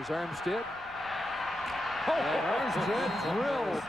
Here's Armstead. Oh, and Armstead drilled.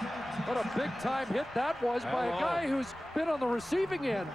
What a big-time hit that was by a guy who's been on the receiving end.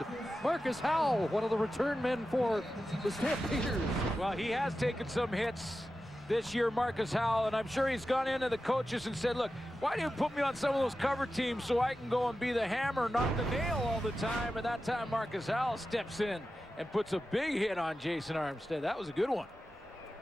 Marcus Howell, one of the return men for the Stampeders. Well, he has taken some hits this year, Marcus Howell, and I'm sure he's gone into the coaches and said, look, why do you put me on some of those cover teams so I can go and be the hammer, not the nail all the time? And that time Marcus Howell steps in and puts a big hit on Jason Armstead. That was a good one.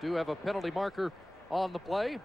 Do have a penalty marker on the play.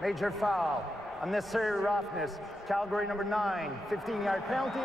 Major foul, unnecessary roughness, Calgary number nine, 15-yard penalty,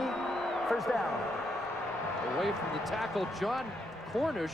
first down. Away from the tackle, John Cornish,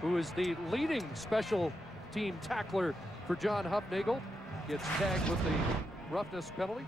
who is the leading special team tackler for John Hufnagel, gets tagged with the roughness penalty.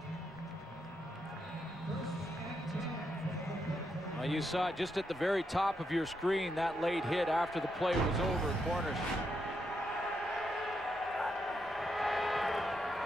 Well, you saw it just at the very top of your screen, that late hit after the play was over, Cornish.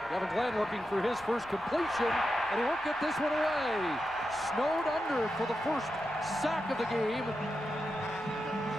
Kevin Glenn looking for his first completion, and he won't get this one away. Snowed under for the first sack of the game.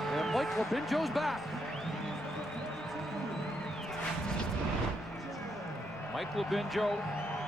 And Mike Labinjo's back. Mike Labinjo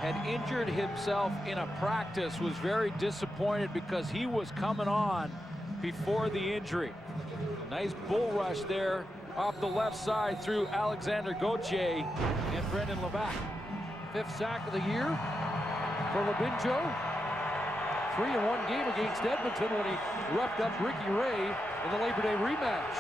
had injured himself in a practice, was very disappointed because he was coming on before the injury. Nice bull rush there off the left side through Alexander Gauthier and Brendan LaBatte. Fifth sack of the year for Labinjo. Three in one game against Edmonton when he roughed up Ricky Ray in the Labor Day rematch.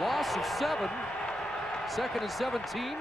Loss of seven, second and 17,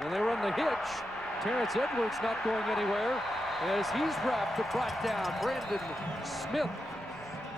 and they run the hitch. Terrence Edwards not going anywhere as he's wrapped to brought down Brandon Smith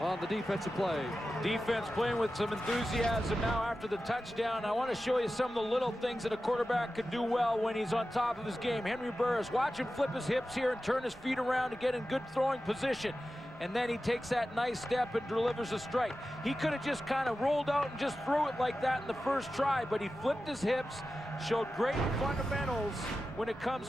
on the defensive play. Defense playing with some enthusiasm now after the touchdown. I want to show you some of the little things that a quarterback could do well when he's on top of his game. Henry Burris, watch him flip his hips here and turn his feet around to get in good throwing position and then he takes that nice step and delivers a strike. He could have just kind of rolled out and just threw it like that in the first try, but he flipped his hips, showed great fundamentals when it comes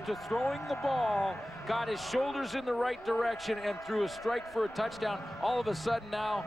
to throwing the ball, got his shoulders in the right direction, and threw a strike for a touchdown. All of a sudden now,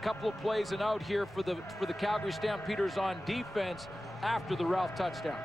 a couple of plays and out here for the, for the Calgary Stampeders on defense after the Ralph touchdown.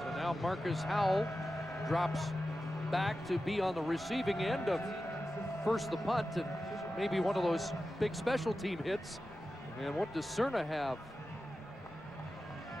So now Marcus Howell drops back to be on the receiving end of first the punt and maybe one of those big special team hits. And what does Serna have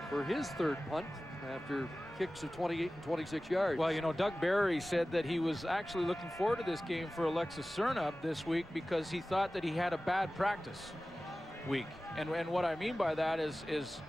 for his third punt after kicks of 28 and 26 yards? Well, you know, Doug Berry said that he was actually looking forward to this game for Alexis Serna this week because he thought that he had a bad practice week. And, and what I mean by that is, is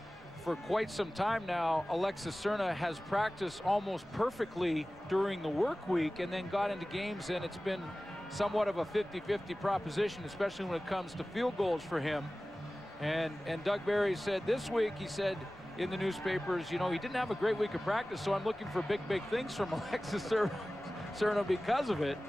for quite some time now, Alexis Serna has practiced almost perfectly during the work week and then got into games and it's been somewhat of a 50-50 proposition, especially when it comes to field goals for him. And, and Doug Berry said this week, he said in the newspapers, you know, he didn't have a great week of practice, so I'm looking for big, big things from Alexis Serna because of it.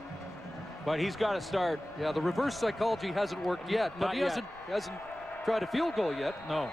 But he's got to start. Yeah, the reverse psychology hasn't worked yet, but Not he yet. hasn't hasn't tried a field goal yet. No.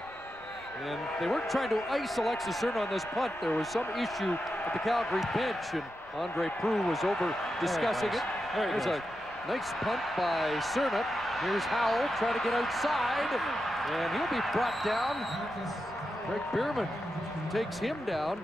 And they weren't trying to ice Alexis Serna on this punt. There was some issue at the Calgary bench, and Andre Proulx was over discussing it. There he There's goes. a nice punt by Serna. Here's Howell trying to get outside, and he'll be brought down. Greg Bierman takes him down.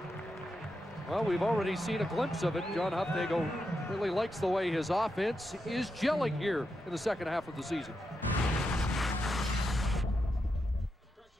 Well, we've already seen a glimpse of it. John Hufnagel really likes the way his offense is gelling here in the second half of the season.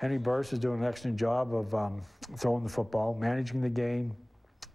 Henry Burris is doing an excellent job of um, throwing the football, managing the game,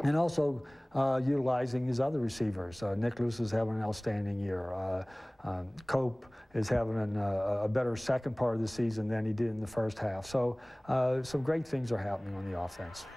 and also uh, utilizing his other receivers. Uh, Nick Lewis is having an outstanding year. Uh, um, Cope is having an, uh, a better second part of the season than he did in the first half. So uh, some great things are happening on the offense.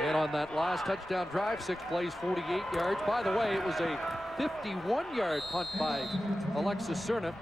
And on that last touchdown drive, six plays, 48 yards. By the way, it was a 51-yard punt by Alexis Serna.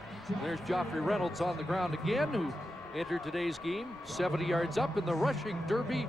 There's Joffrey Reynolds on the ground again, who entered today's game 70 yards up in the rushing derby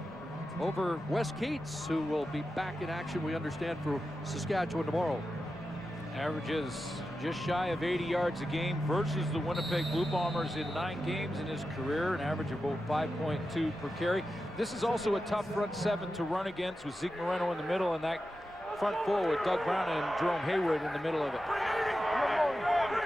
over Wes Cates, who will be back in action, we understand, for Saskatchewan tomorrow. Averages just shy of 80 yards a game versus the Winnipeg Blue Bombers in nine games in his career, an average of about 5.2 per carry. This is also a tough front seven to run against with Zeke Moreno in the middle and that front four with Doug Brown and Jerome Haywood in the middle of it.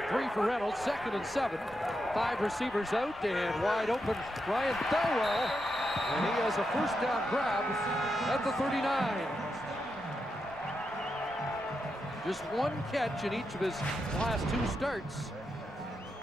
Three for Reynolds, second and seven. five receivers out and wide open Ryan Thelwell. And he has a first down grab at the 39. Just one catch in each of his last two starts.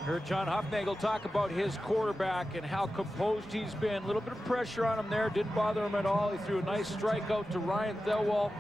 Heard John Hufnagel talk about his quarterback and how composed he's been. A little bit of pressure on him there. Didn't bother him at all. He threw a nice strikeout to Ryan Thelwell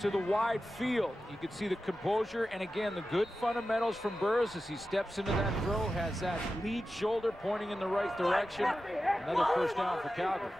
to the wide field. You can see the composure and again the good fundamentals from Burris as he steps into that throw, has that lead shoulder pointing in the right direction. Another first down for Calgary.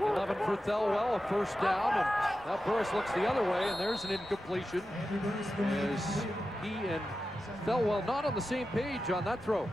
11 for Thelwell, a first down, and now Burris looks the other way, and there's an incompletion as he and Thelwell not on the same page on that throw.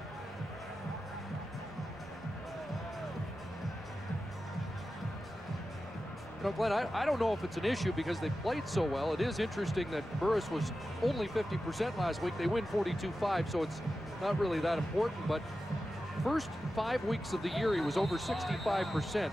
Know, Glenn, I, I don't know if it's an issue because they played so well. It is interesting that Burris was only 50% last week. They win 42-5, so it's not really that important. But first five weeks of the year, he was over 65%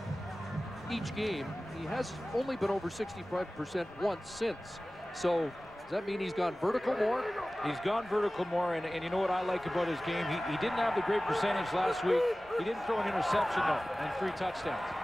each game. He has only been over 65% once since. So does that mean he's gone vertical more? He's gone vertical more, and, and you know what I like about his game? He, he didn't have the great percentage last week. He didn't throw an interception, though, and three touchdowns.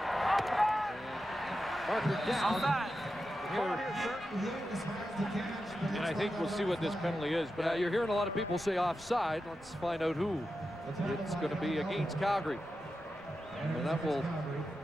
Parker down. And I think we'll see what this penalty is. But uh, you're hearing a lot of people say offside. Let's find out who it's going to be against Calgary. And that will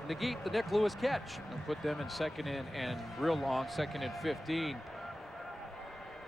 negate the Nick Lewis catch. And put them in second and, and real long, second and 15.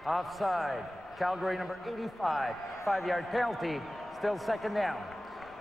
Offside. Calgary number 85. Five-yard penalty. Still second down.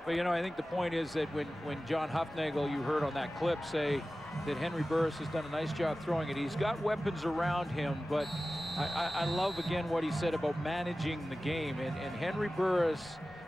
But, you know, I think the point is that when, when John Hufnagel, you heard on that clip, say that Henry Burris has done a nice job throwing it. He's got weapons around him, but I, I, I love, again, what he said about managing the game. And, and Henry Burris,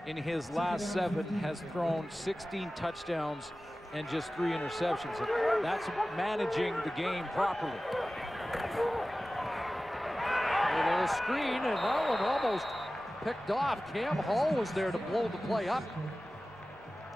in his last seven, has thrown 16 touchdowns and just three interceptions. And that's managing the game properly. A little screen, and that one almost picked off. Cam Hall was there to blow the play up.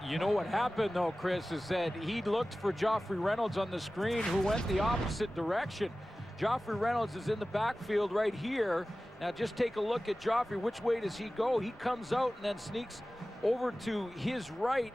You know what happened, though, Chris, is that he looked for Joffrey Reynolds on the screen, who went the opposite direction. Joffrey Reynolds is in the backfield right here. Now, just take a look at Joffrey. Which way does he go? He comes out and then sneaks over to his right.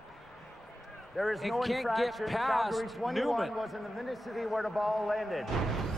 There is no can't infraction. get past Calgary 21 Newman. was in the vicinity where the ball landed.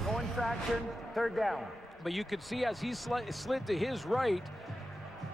No infraction. Third down. But you can see as he sli slid to his right,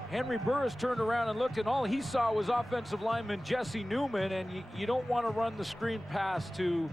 Henry Burris turned around and looked, and all he saw was offensive lineman Jesse Newman, and you, you don't want to run the screen pass to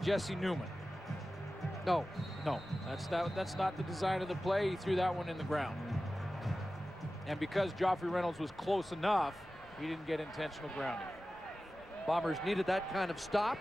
Jesse Newman. No, no, that's not, that's not the design of the play. He threw that one in the ground. And because Joffrey Reynolds was close enough, he didn't get intentional grounding. Bombers needed that kind of stop.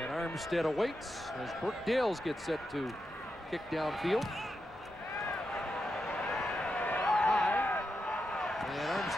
And Armstead awaits as Burke Dales gets set to kick downfield.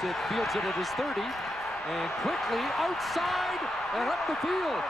Armstead fields it at his 30. And quickly outside and up the field.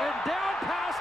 And down past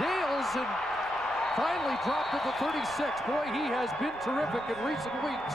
Dales and finally dropped at the 36. Boy, he has been terrific in recent weeks.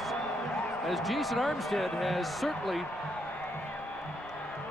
As Jason Armstead has certainly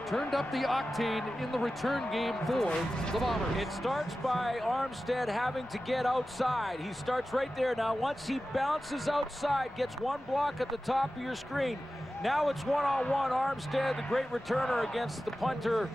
turned up the octane in the return game for the Bombers. It starts by Armstead having to get outside. He starts right there. Now, once he bounces outside, gets one block at the top of your screen. Now it's one-on-one Armstead, the great returner against the punter,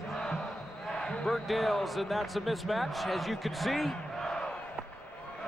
Burke Dales, and that's a mismatch, as you can see.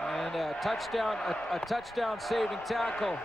And a touchdown, a, a touchdown saving tackle.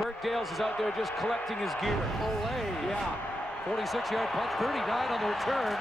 Burke Dales is out there just collecting his gear. Olay. Yeah. 46-yard punt, 39 on the return.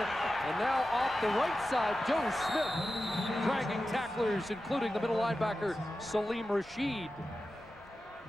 And now off the right side, Joe Smith dragging tacklers, including the middle linebacker, Salim Rashid.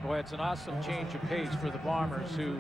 Boy, it's an awesome change of pace for the Bombers, who,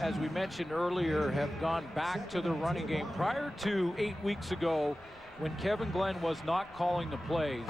as we mentioned earlier, have gone back to the running game. Prior to eight weeks ago, when Kevin Glenn was not calling the plays,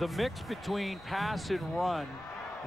the mix between pass and run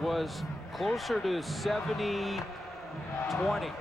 was closer to 70 20.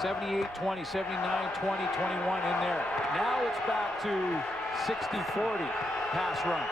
78 20, 79 20, 21 in there. Now it's back to 60 40 pass run.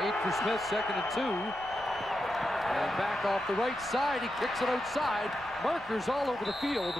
Eight for Smith, second and two. And back off the right side, he kicks it outside. Markers all over the field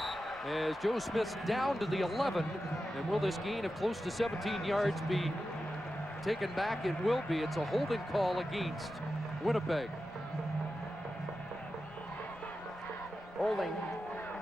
as Joe Smith's down to the 11. And will this gain of close to 17 yards be taken back? It will be. It's a holding call against Winnipeg. Holding.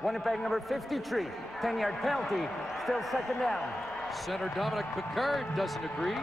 Winnipeg number 53. 10-yard penalty. Still second down. Center Dominic Picard doesn't agree.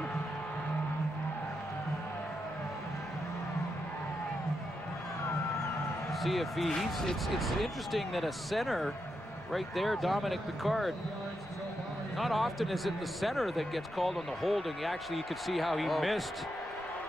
See if he, he's, it's, it's interesting that a center right there, Dominic Picard, not often is it the center that gets called on the holding. Actually, you could see how he Oh. missed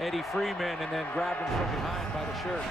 Eddie Freeman and then grabbed him from behind by the shirt.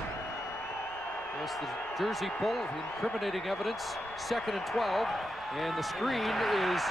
Yes, the jersey pull, incriminating evidence. Second and 12. And the screen is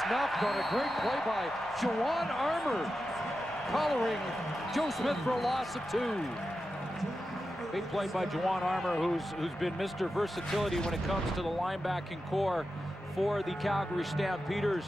snuffed on a great play by Jawan Armour. Collaring Joe Smith for a loss of two. Big play by Jawan Armour, who's who's been Mr. Versatility when it comes to the linebacking core for the Calgary Stampeders.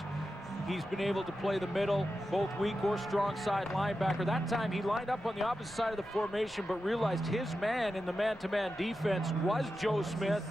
He's been able to play the middle, both weak or strong side linebacker. That time he lined up on the opposite side of the formation, but realized his man in the man-to-man defense was Joe Smith,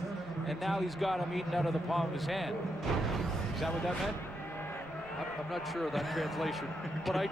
and now he's got him eaten out of the palm of his hand. Is that what that meant? I'm not sure of that translation, but I,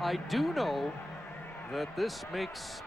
I do know that this makes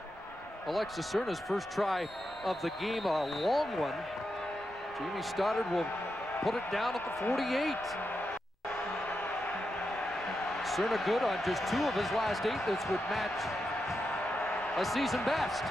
Alexis Serna's first try of the game a long one. Jamie Stoddard will put it down at the 48. Serna good on just two of his last eight. This would match a season best.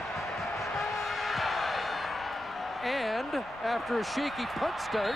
And after a shaky punt start,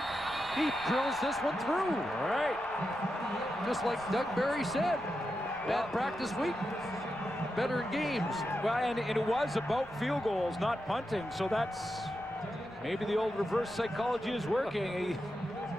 he drills this one through. All right. Just like Doug Berry said, bad practice week, better in games. Well, and, it was about field goals, not punting. So that's maybe the old reverse psychology is working.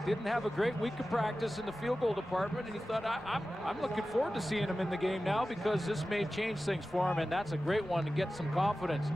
He didn't have a great week of practice in the field goal department, and he thought, I, I'm, I'm looking forward to seeing him in the game now because this may change things for him, and that's a great one to get some confidence.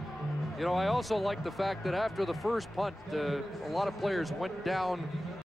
You know, I also like the fact that after the first punt, uh, a lot of players went down